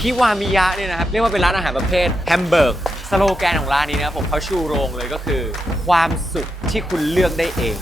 คิวามิยะเนี่ยนะครับเรียกว่าเป็นร้านอาหารประเภทแฮมเบอร์กสโลแกนของร้านนี้นะครับผมเขาชูโรงเลยก็คือ ความสุขที่คุณเลือกได้เอง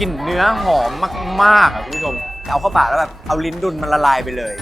กลิ่นเนื้อหอมมากๆอะคุณผู้ชม เอาเข้าปากแล้วแบบ เอาลิ้นดุนมันละลายไปเลย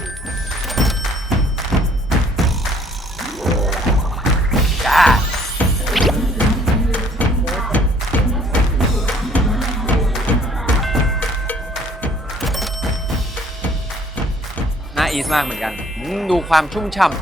อีสมากเหมือนกัน ดูความชุ่มฉ่ำ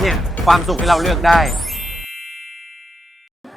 เนี่ย ความสุขที่เราเลือกได้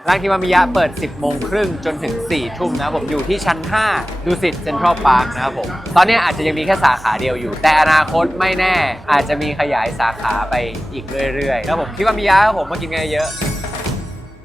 ร้านคิวามิยะเปิด 10 โมงครึ่งจนถึง 4 ทุ่มนะผมอยู่ที่ชั้น 5 ดูสิตเซ็นทรัลพาร์คนะครับผม ตอนนี้อาจจะยังมีแค่สาขาเดียวอยู่ แต่อนาคตไม่แน่ อาจจะมีขยายสาขาไปอีกเรื่อยๆนะครับผมคิวามิยะครับผมมากินกันเยอะ